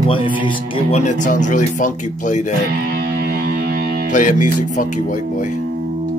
get one if you get one that sounds really funky, play that play that music funky white boy.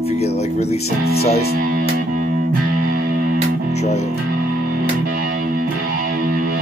If you get like really synthesized. Try it.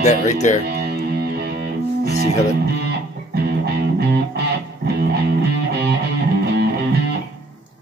That right there. See how that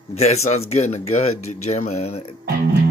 That sounds good. Now go ahead, jam on it.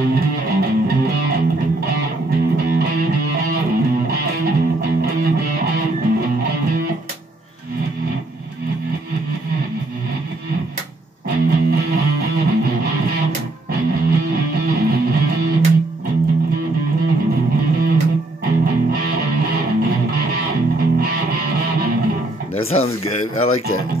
That sounds good. I like that.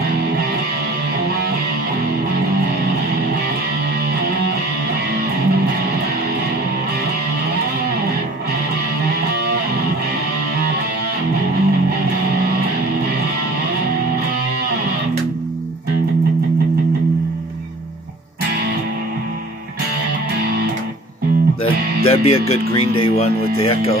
That'd be a good Green Day one with the echo.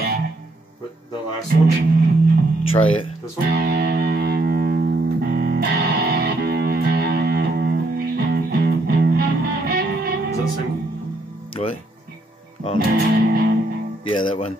What, the last one? Try it. This one? Is that same? What? Oh no. Yeah, that one.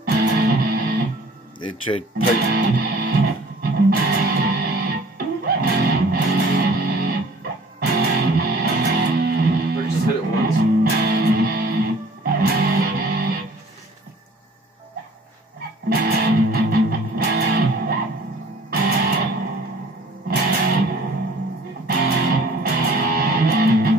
It tried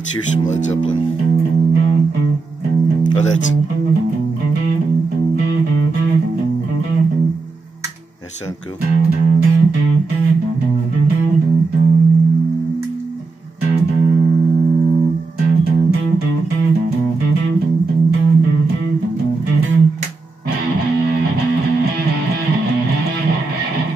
Let's hear some Led Zeppelin. Oh, that's. That sounds cool.